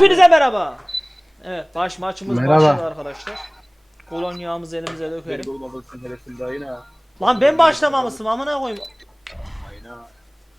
Hepinize merhaba. Evet baş maçımız Merhaba. başladı arkadaşlar. Kolonyamızı elimize dökelim. Lan ben başlamamışım amına koyayım. Ayna.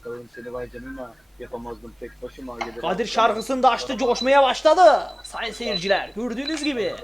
Kalın seni vay canına. Yapamazdım tek başıma. Kadir şarkısını da açtı coşmaya başladı. Sayın seyirciler gördüğünüz gibi.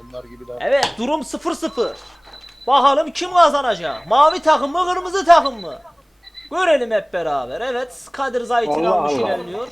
Onlar gibi daha. Evet durum 0-0. Bakalım kim kazanacak? Mavi takım mı kırmızı takım mı? Görelim hep beraber. Evet Kadir Zayt'in almış Allah. ilerliyor.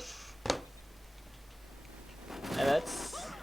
Evet.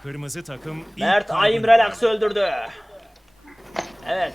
Kırmızı takım ilk Mert kaybını Ayım Relax öldürdü. Evet.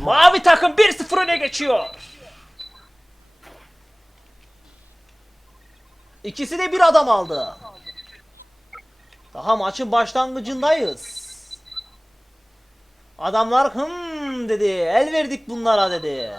Mavi takım 1-0 öne geçiyor. İkisi de bir adam aldı. Daha maçın başlangıcındayız. Adamlar hım dedi. El verdik bunlara dedi.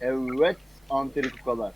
Evet. Antrikukalar.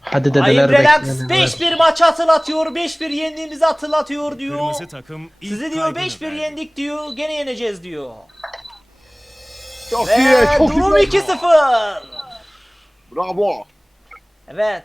Hadi dedeler Relax bekleyenler. 5-1 maçı hatırlatıyor. 5-1 yendiğimizi hatırlatıyor diyor. Kırmızı takım ilk Sizi diyor kaybını 5-1 verdi. yendik diyor. Gene yeneceğiz diyor. Çok Ve iyi. Çok durum iyi. 2-0. Bravo. Evet.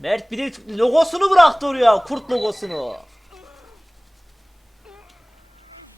Mert bir de logosunu bıraktı oraya. Kurt logosunu.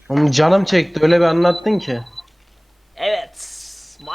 Oğlum canım çekti öyle bir anlattın ki.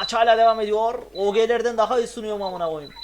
Maç hala devam ediyor. OG'lerden daha iyi sunuyorum amına koyayım.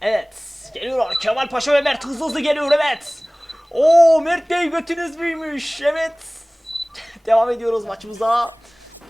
Evet. Geliyorlar. Kemal Paşa ve Mert hızlı hızlı geliyor evet. Oo Mert Bey götünüz büyümüş. Evet. devam ediyoruz maçımıza.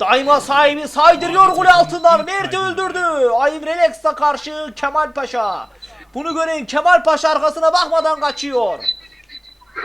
Daima sahibi saydırıyor golü altından. Mert öldürdü. Ayım Relax'a karşı Kemal Paşa. Bunu gören Kemal Paşa arkasına bakmadan kaçıyor.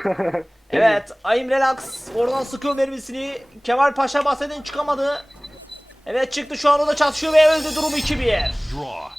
Evet, Ayım Relax oradan sıkıyor mermisini. Kemal Paşa bahseden çıkamadı. Evet çıktı şu an o da çatışıyor ve öldü durum 2-1. Draw.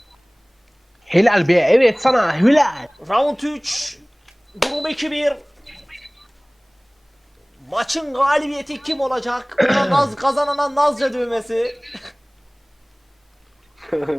Helal be evet sana helal. Round 3 durum 2-1. Maçın galibiyeti kim olacak? Ona Naz kazanana Nazca dövmesi.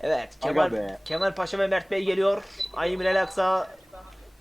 evet Kemal. Kemal Paşa ve Mert Bey geliyor. Ayım Relax'a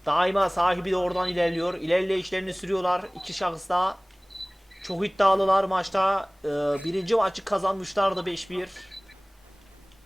daima sahibi de oradan ilerliyor. İlerleyişlerini sürüyorlar iki şahıs da. Çok iddialılar maçta. Ee, birinci maçı kazanmışlardı 5-1.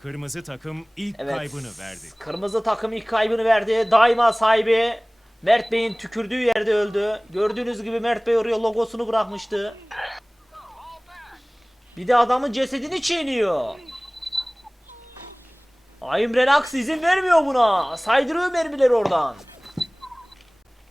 Kırmızı takım ilk Evet. kaybını verdi. Kırmızı takım ilk kaybını verdi. Daima sahibi Mert Bey'in tükürdüğü yerde öldü. Gördüğünüz gibi Mert Bey oraya logosunu bırakmıştı. Bir de adamın cesedini çiğniyor. Ayım Relax izin vermiyor buna. Saydırıyor mermileri oradan.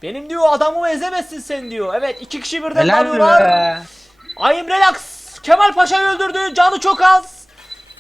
Benim diyor adamımı ezemezsin sen diyor. Evet iki kişi birden Helal dalıyorlar. be. Ayım Relax Kemal Paşa'yı öldürdü. Canı çok az.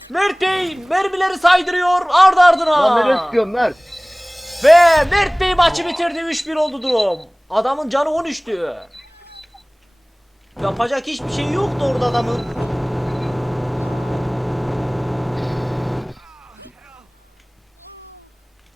Mert Bey mermileri saydırıyor ardı ardına. Lan nereye sıkıyorsun Mert? Ve Mert Bey maçı bitirdi 3-1 oldu durum. Adamın canı 13'tü. Yapacak hiçbir şey yoktu orada adamın.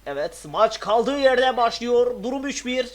Evet maç kaldığı yerden başlıyor. Durum 3-1.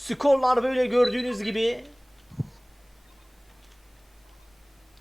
Skorlar böyle gördüğünüz gibi.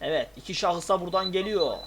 Evet iki şahısa buradan geliyor.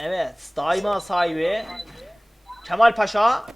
Evet, daima sahibi Kemal Paşa.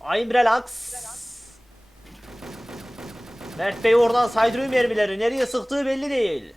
Ayım Relax. Mert Bey oradan saydırıyor mermileri. Nereye sıktığı belli değil.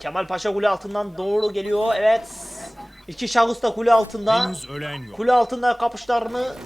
Kemal Paşa kule altından doğru geliyor. Evet. İki şahıs da kule altında. Henüz ölen yok. Kule altında kapışlarını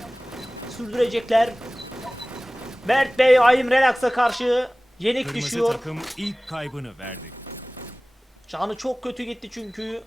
sürdürecekler. Mert Bey Ayım Relax'a karşı yenik Kırmızı düşüyor. takım ilk kaybını verdi. Canı çok kötü gitti çünkü.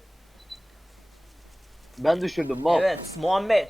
Ben düşürdüm mal. Evet Muhammed.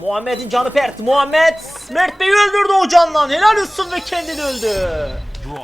Muhammed'in canı pert. Muhammed Mert Bey'i öldürdü o candan. Helal olsun ve kendini öldü.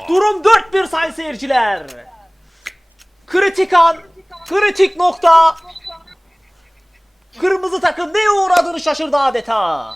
Durum 4-1 sayın seyirciler. Kritik an. Kritik nokta. Kırmızı takım neye uğradığını şaşırdı adeta.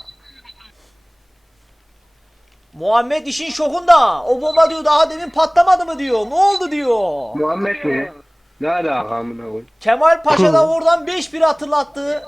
Muhammed işin şokunda. O bomba diyor daha demin patlamadı mı diyor. Ne oldu diyor. Muhammed mi? Ne alaka amına koyayım? Kemal Paşa da oradan 5-1 hatırlattı.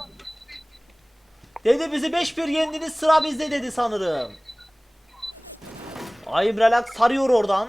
Dedi bizi 5-1 yendiniz sıra bizde dedi sanırım. Ayım Relax sarıyor oradan.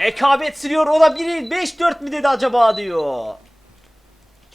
Rekabet sürüyor o da biri 5-4 mi dedi acaba diyor.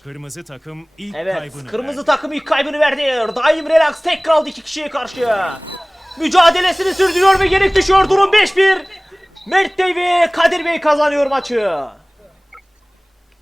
Kırmızı takım ilk Evet kaybını kırmızı verdi. takım ilk kaybını verdi. Daim relax tek kaldı iki kişiye karşı. Mücadelesini sürdürüyor ve yenik düşüyor. Durum 5-1. Mert Bey ve Kadir Bey kazanıyor maçı.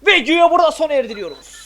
Videoya burada sona erdiriyoruz.